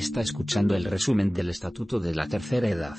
Está escuchando el resumen del Estatuto de la Tercera Edad.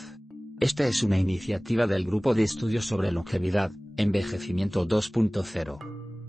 Esta es una iniciativa del Grupo de Estudios sobre Longevidad, Envejecimiento 2.0.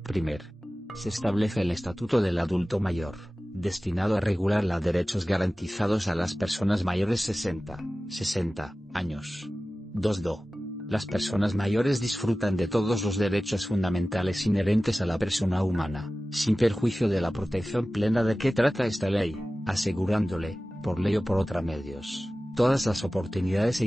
Primer. Se establece el Estatuto del Adulto Mayor, destinado a regular los derechos garantizados a las personas mayores 60, 60 años. 2.2. Las personas mayores disfrutan de todos los derechos fundamentales inherentes a la persona humana, sin perjuicio de la protección plena de que trata esta ley asegurándole, por ley o por otra medios, todas las oportunidades e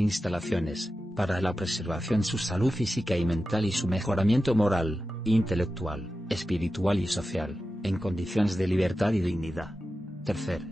instalaciones, para la preservación su salud física y mental y su mejoramiento moral, intelectual, espiritual y social, en condiciones de libertad y dignidad. Tercer.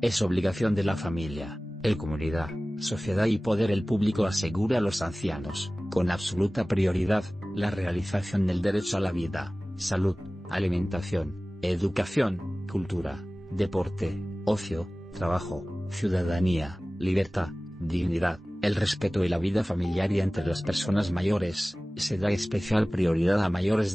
Es obligación de la familia, el comunidad, sociedad y poder el público asegura a los ancianos, con absoluta prioridad, la realización del derecho a la vida, salud, alimentación, educación, cultura, deporte, ocio, trabajo, ciudadanía, libertad, dignidad, el respeto y la vida familiar y entre las personas mayores, se da especial prioridad a mayores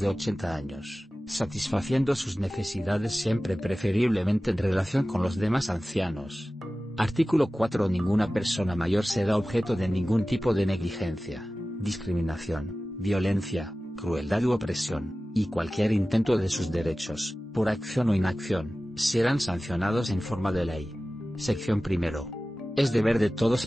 de 80 años, satisfaciendo sus necesidades siempre preferiblemente en relación con los demás ancianos. Artículo 4 Ninguna persona mayor será objeto de ningún tipo de negligencia, discriminación, violencia, crueldad u opresión, y cualquier intento de sus derechos, por acción o inacción, serán sancionados en forma de ley. Sección primero. Es deber de todos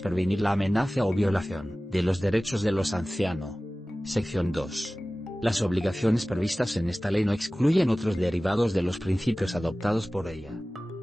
prevenir la amenaza o violación de los derechos de los ancianos. Sección 2. Las obligaciones previstas en esta ley no excluyen otros derivados de los principios adoptados por ella.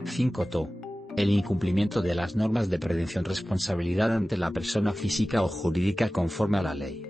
5. To. El incumplimiento de las normas de prevención responsabilidad ante la persona física o jurídica conforme a la ley.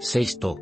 6. To.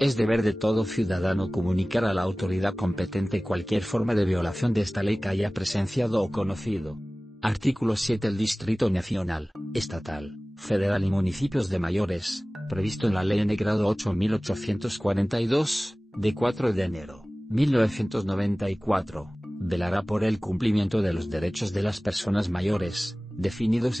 Es deber de todo ciudadano comunicar a la autoridad competente cualquier forma de violación de esta ley que haya presenciado o conocido. Artículo 7 El Distrito Nacional, Estatal, Federal y Municipios de Mayores, previsto en la Ley Grado 8842, de 4 de enero, 1994, velará por el cumplimiento de los derechos de las personas mayores, definidos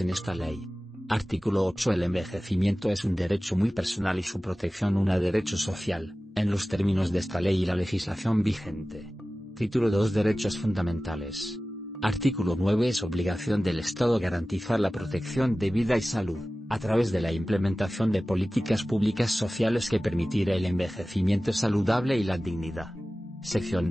en esta ley. Artículo 8 El envejecimiento es un derecho muy personal y su protección un derecho social, en los términos de esta ley y la legislación vigente. Título 2 Derechos fundamentales. Artículo 9 Es obligación del Estado garantizar la protección de vida y salud, a través de la implementación de políticas públicas sociales que permitirá el envejecimiento saludable y la dignidad. Sección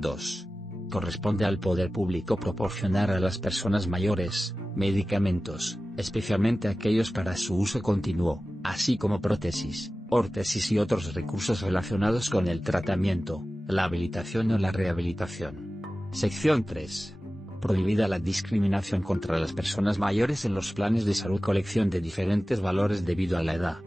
2. Corresponde al poder público proporcionar a las personas mayores, medicamentos, especialmente aquellos para su uso continuo, así como prótesis, órtesis y otros recursos relacionados con el tratamiento, la habilitación o la rehabilitación. Sección 3. Prohibida la discriminación contra las personas mayores en los planes de salud colección de diferentes valores debido a la edad.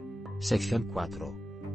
Sección 4.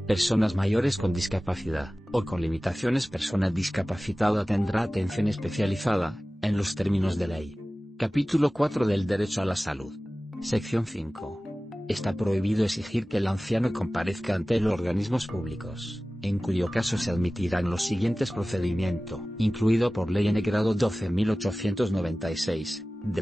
Personas mayores con discapacidad, o con limitaciones persona discapacitada tendrá atención especializada, en los términos de ley. Capítulo 4 del Derecho a la Salud. Sección 5. Está prohibido exigir que el anciano comparezca ante los organismos públicos, en cuyo caso se admitirán los siguientes procedimientos, incluido por Ley N grado 12.896, de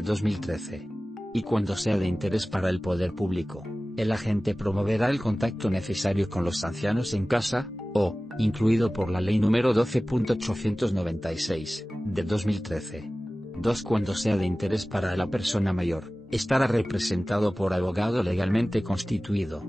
2013. Y cuando sea de interés para el poder público, el agente promoverá el contacto necesario con los ancianos en casa, o, incluido por la Ley número 12.896, de 2013. 2. Cuando sea de interés para la persona mayor, estará representado por abogado legalmente constituido.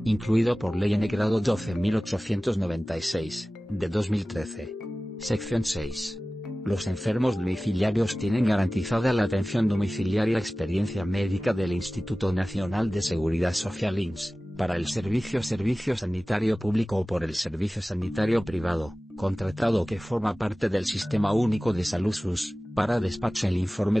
Incluido por Ley N grado 12.896, de 2013. Sección 6. Los enfermos domiciliarios tienen garantizada la atención domiciliaria experiencia médica del Instituto Nacional de Seguridad Social INS, para el servicio servicio sanitario público o por el servicio sanitario privado, contratado que forma parte del Sistema Único de Salud SUS, para despacho el informe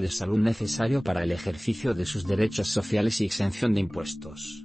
de salud necesario para el ejercicio de sus derechos sociales y exención de impuestos.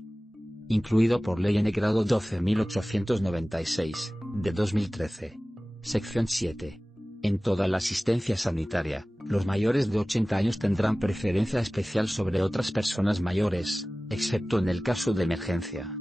Incluido por Ley N grado 12.896, de 2013. Sección 7. En toda la asistencia sanitaria, los mayores de 80 años tendrán preferencia especial sobre otras personas mayores, excepto en el caso de emergencia.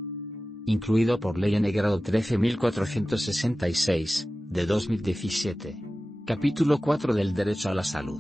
Incluido por Ley N grado 13.466, de 2017. Capítulo 4 del Derecho a la Salud.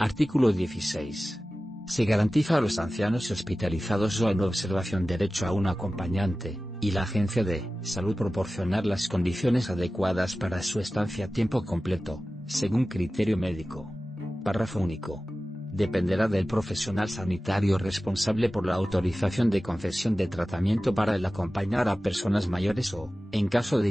Artículo 16. Se garantiza a los ancianos hospitalizados o en observación derecho a un acompañante, y la Agencia de Salud proporcionar las condiciones adecuadas para su estancia a tiempo completo, según criterio médico. Párrafo único. dependerá del profesional sanitario responsable por la autorización de concesión de tratamiento para el acompañar a personas mayores o, en caso de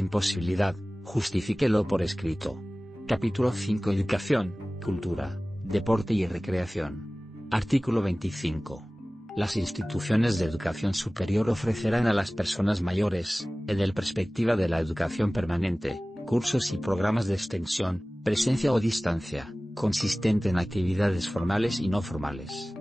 imposibilidad, justifíquelo por escrito. Capítulo 5 Educación, Cultura, Deporte y Recreación. Artículo 25. Las instituciones de educación superior ofrecerán a las personas mayores, en el perspectiva de la educación permanente, cursos y programas de extensión, presencia o distancia, consistente en actividades formales y no formales.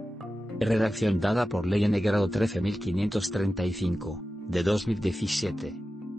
Redacción dada por Ley N. Grado 13535, de 2017.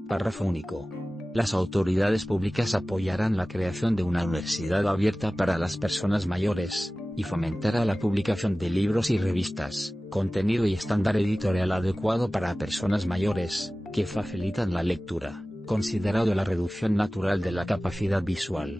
Párrafo único. Las autoridades públicas apoyarán la creación de una universidad abierta para las personas mayores, y fomentará la publicación de libros y revistas, contenido y estándar editorial adecuado para personas mayores, que facilitan la lectura, considerado la reducción natural de la capacidad visual.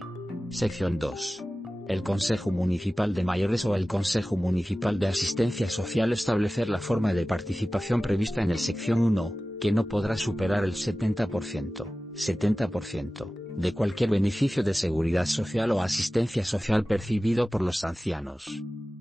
Sección 2. El Consejo Municipal de Mayores o el Consejo Municipal de Asistencia Social establecer la forma de participación prevista en el sección 1, que no podrá superar el 70%, 70%, de cualquier beneficio de seguridad social o asistencia social percibido por los ancianos.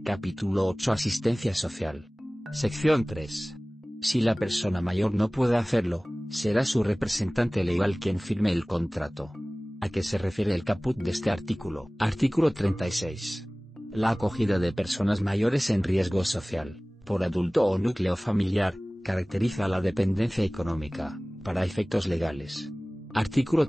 Capítulo 8 Asistencia Social. Sección 3. Si la persona mayor no puede hacerlo, será su representante legal quien firme el contrato. ¿A qué se refiere el caput de este artículo? Artículo 36. La acogida de personas mayores en riesgo social, por adulto o núcleo familiar, caracteriza la dependencia económica, para efectos legales. Artículo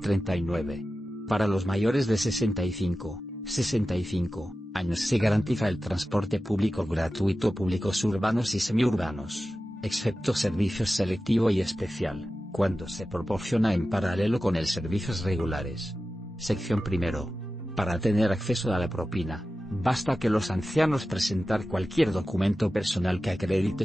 39. Para los mayores de 65, 65 años se garantiza el transporte público gratuito públicos urbanos y semiurbanos, excepto servicios selectivo y especial, cuando se proporciona en paralelo con el servicios regulares. Sección primero. Para tener acceso a la propina, basta que los ancianos presentar cualquier documento personal que acredite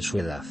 su edad.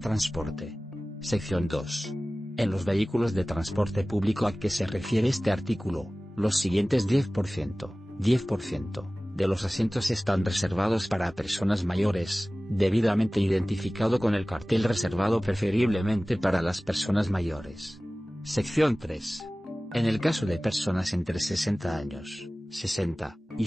Transporte. Sección 2. En los vehículos de transporte público a que se refiere este artículo, los siguientes 10%, 10%, de los asientos están reservados para personas mayores, debidamente identificado con el cartel reservado preferiblemente para las personas mayores. Sección 3. En el caso de personas entre 60 años, 60, y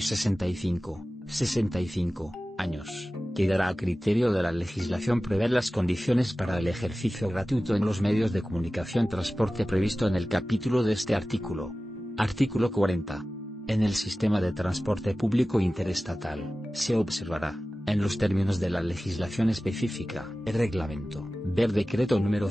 65, 65 años, quedará a criterio de la legislación prever las condiciones para el ejercicio gratuito en los medios de comunicación transporte previsto en el capítulo de este artículo. Artículo 40. En el sistema de transporte público interestatal, se observará, en los términos de la legislación específica, el reglamento, ver decreto número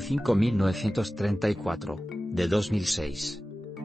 5934, de 2006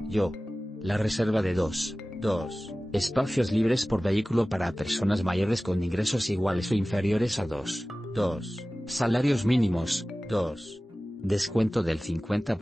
yo. La reserva de 2, 2, espacios libres por vehículo para personas mayores con ingresos iguales o inferiores a 2, 2, salarios mínimos, 2. Descuento del 50%,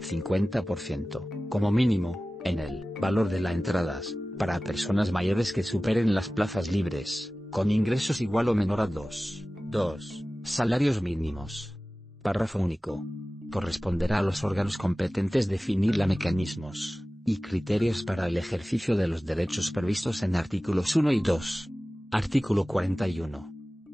50%, como mínimo, en el valor de las entradas, para personas mayores que superen las plazas libres, con ingresos igual o menor a 2, 2, salarios mínimos. Párrafo único. Corresponderá a los órganos competentes definir los mecanismos y criterios para el ejercicio de los derechos previstos en artículos 1 y 2. Artículo 41.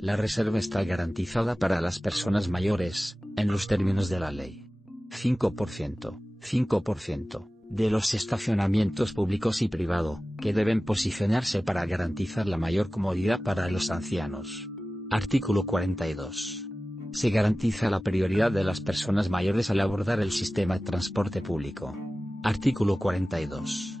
La reserva está garantizada para las personas mayores, en los términos de la ley. 5%, 5%, de los estacionamientos públicos y privado, que deben posicionarse para garantizar la mayor comodidad para los ancianos. Artículo 42 se garantiza la prioridad de las personas mayores al abordar el sistema de transporte público. Artículo 42.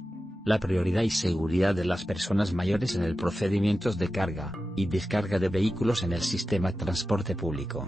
La prioridad y seguridad de las personas mayores en el procedimientos de carga y descarga de vehículos en el sistema transporte público.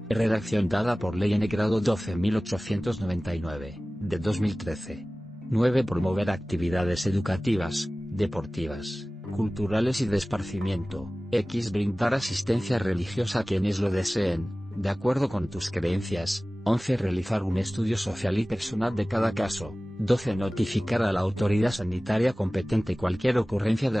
Redacción dada por Ley N. Grado 12899, de 2013. 9. Promover actividades educativas, deportivas, culturales y de esparcimiento. X. Brindar asistencia religiosa a quienes lo deseen, de acuerdo con tus creencias. 11. Realizar un estudio social y personal de cada caso. 12. Notificar a la autoridad sanitaria competente cualquier ocurrencia de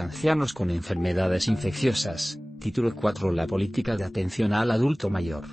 ancianos con enfermedades infecciosas. Título 4. La política de atención al adulto mayor.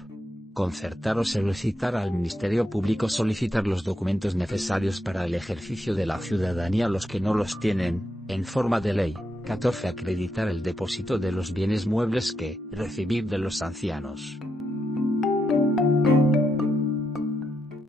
Concertar o solicitar al Ministerio Público solicitar los documentos necesarios para el ejercicio de la ciudadanía a los que no los tienen, en forma de ley. 14. Acreditar el depósito de los bienes muebles que recibir de los ancianos.